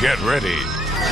Get ready,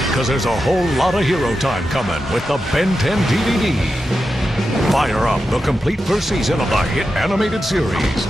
because there's a whole lot of hero time coming with the Ben 10 DVD. Fire up the complete first season of the hit animated series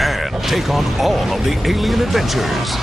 and take on all of the alien adventures.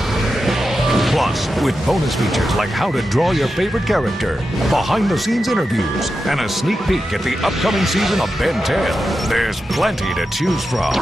Plus, with bonus features like how to draw your favorite character, behind the scenes interviews, and a sneak peek at the upcoming season of Ben 10, there's plenty to choose from.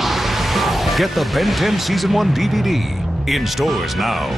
Get the Ben 10 Season 1 DVD in stores now.